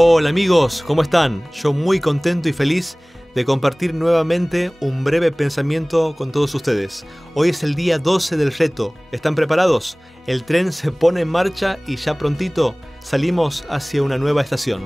Hola amigos, ¿cómo están? Yo muy contento y feliz de compartir nuevamente un breve pensamiento con todos ustedes. Hoy es el día 12 del reto. ¿Están preparados? El tren se pone en marcha y ya prontito salimos hacia una nueva estación.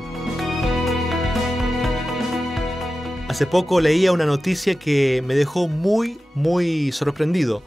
Hace poco leía una noticia que me dejó muy, muy sorprendido.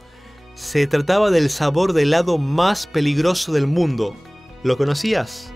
Se trataba del sabor de helado más peligroso del mundo. ¿Lo conocías?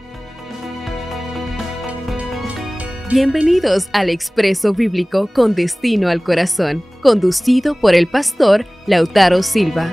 Bienvenidos al Expreso Bíblico con Destino al Corazón, conducido por el pastor Lautaro Silva.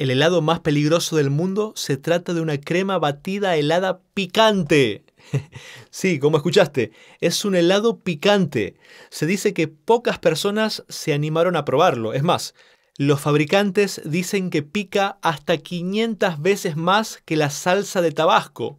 El helado más peligroso del mundo se trata de una crema batida helada picante. Sí, como escuchaste, es un helado picante. Se dice que pocas personas se animaron a probarlo. Es más, los fabricantes dicen que pica hasta 500 veces más que la salsa de tabasco.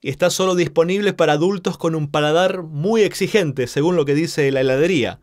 Y está solo disponible para adultos con un paladar muy exigente, según lo que dice la heladería.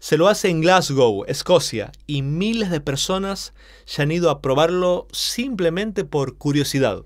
Se lo hace en Glasgow, Escocia, y miles de personas ya han ido a probarlo simplemente por curiosidad.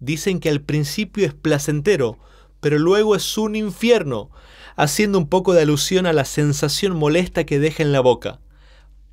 Dicen que al principio es placentero, pero luego es un infierno, haciendo un poco de alusión a la sensación molesta que deja en la boca.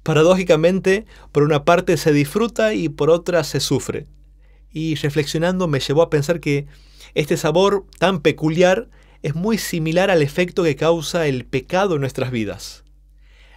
Paradójicamente, por una parte se disfruta y por otra se sufre. Y reflexionando me llevó a pensar que este sabor tan peculiar es muy similar al efecto que causa el pecado en nuestras vidas.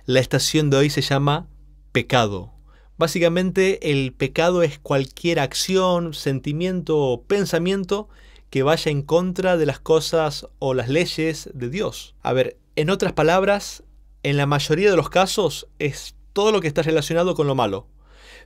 La estación de hoy se llama pecado. Básicamente el pecado es cualquier acción, sentimiento o pensamiento que vaya en contra de las cosas o las leyes de Dios. A ver, en otras palabras, en la mayoría de los casos es todo lo que está relacionado con lo malo.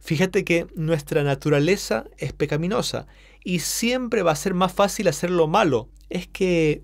Fíjate que nuestra naturaleza es pecaminosa y siempre va a ser más fácil hacer lo malo. Es que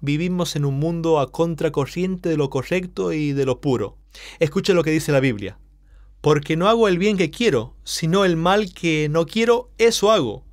vivimos en un mundo a contracorriente de lo correcto y de lo puro. Escucha lo que dice la Biblia. Porque no hago el bien que quiero, sino el mal que no quiero, eso hago.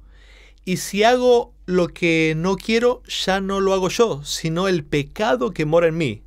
Y si hago lo que no quiero, ya no lo hago yo, sino el pecado que mora en mí.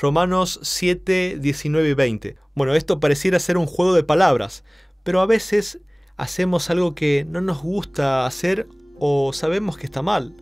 Romanos 7, 19 y 20. Bueno, esto pareciera ser un juego de palabras, pero a veces hacemos algo que no nos gusta hacer o sabemos que está mal.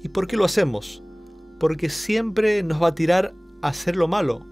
¿Y por qué lo hacemos? Porque siempre nos va a tirar a hacer lo malo.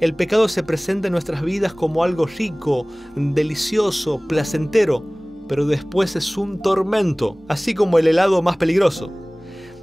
El pecado se presenta en nuestras vidas como algo rico, delicioso, placentero, pero después es un tormento, así como el helado más peligroso.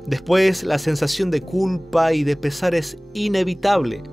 Después la sensación de culpa y de pesar es inevitable.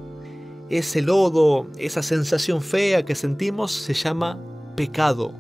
Ese lodo, esa sensación fea que sentimos se llama pecado.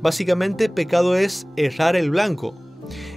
Básicamente pecado es errar el blanco.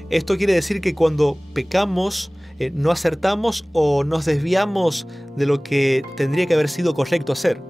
Esto quiere decir que cuando pecamos eh, no acertamos o nos desviamos de lo que tendría que haber sido correcto hacer.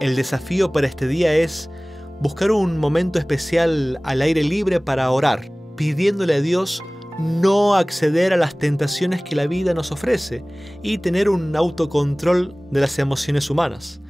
El desafío para este día es buscar un momento especial al aire libre para orar, pidiéndole a Dios no acceder a las tentaciones que la vida nos ofrece y tener un autocontrol de las emociones humanas.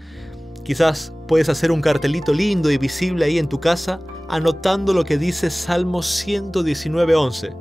Quizás puedes hacer un cartelito lindo y visible ahí en tu casa anotando lo que dice Salmo 119.11.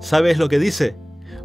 ¿Sabes lo que dice?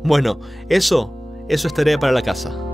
Bueno, eso, eso es tarea para la casa.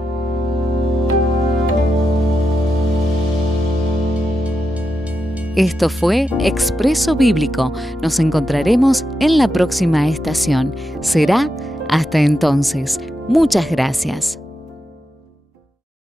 Esto fue Expreso Bíblico. Nos encontraremos en la próxima estación. Será hasta entonces. Muchas gracias.